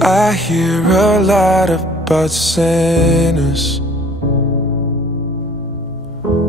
I hear a lot about sinners.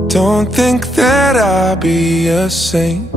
Don't think that I'll be a saint.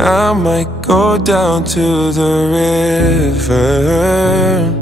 I might go down to the river.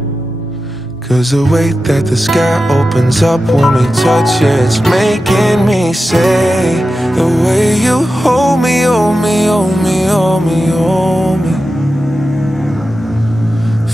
Cause the way that the sky opens up when we touch it, it's making me say, The way you hold me, hold me, hold me, hold me, hold me.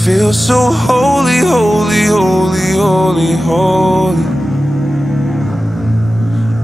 Feel so holy, holy, holy, holy, holy.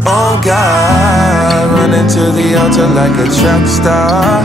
Oh God, running to the altar like a track star.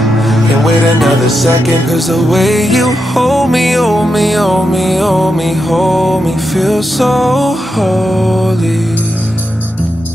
Can't wait another second, cause the way you hold me, hold me, hold me, hold me, hold me, feel so holy.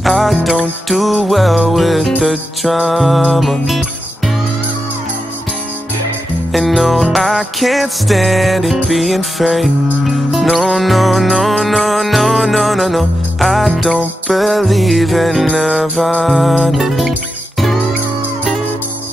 I don't do well with the drama. And no, I can't stand it being fake. No, no, no, no, no, no, no, no. I don't believe in Nirvana.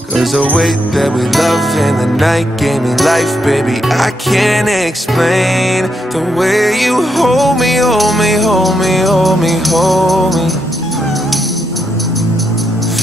Cause the way that we love in the night gave me life, baby. I can't explain the way you hold me, hold me, hold me, hold me, hold me.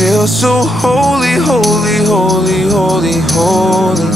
Feel so holy, holy, holy, holy, holy.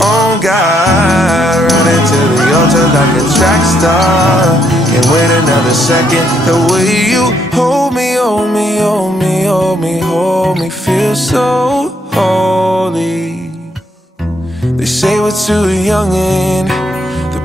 Oh God, running to the altar like a track star. Can't wait another second. The way you hold me, hold me, hold me, hold me, hold me, feel so holy. They say we're too young and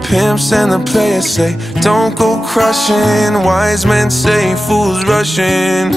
pimps and the players say, Don't go crushing. Wise men say, Fools rushing.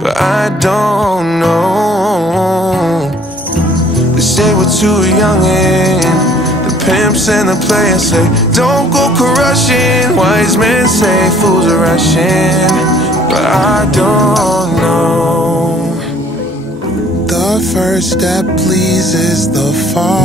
But I don't know. They say we're too young and the pimps and the players say, Don't go crushing. Wise men say, Fools are rushing. But I don't know. The first step pleases the Father.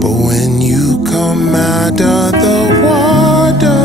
But when you come out of the water,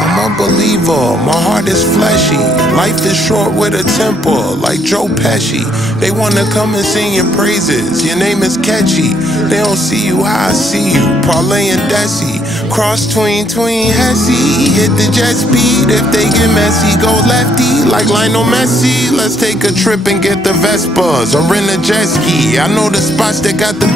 I'm a believer. My heart is fleshy. Life is short with a temper, like Joe Pesci. They wanna come and sing your praises. Your name is catchy. They don't see you how I see you. Parlay and Desi. Cross tween tween Hesse. Hit the jet speed. If they get messy, go lefty like Lionel Messi. Let's take a trip and get the Vespas or rent a jet ski. I know the spots that got the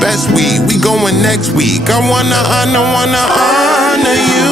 best weed. We going next week. I wanna honor, wanna honor you.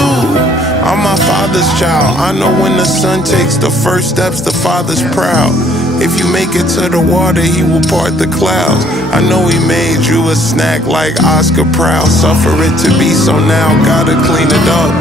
I'm my father's child. I know when the son takes the first steps, the father's proud. If you make it to the water, he will part the clouds. I know he made you a snack like Oscar Proud. Suffer it to be so now, gotta clean it up.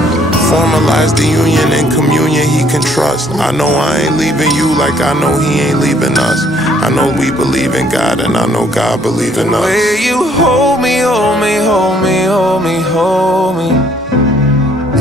Formalize the union and communion he can trust. I know I ain't leaving you like I know he ain't leaving us. I know we believe in God and I know God believe in us. Way you hold me, hold me, hold me, hold me, hold me.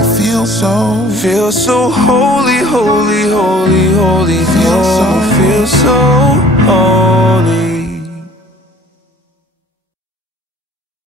It feels so Feel so holy, holy, holy, holy, Feel so- so holy.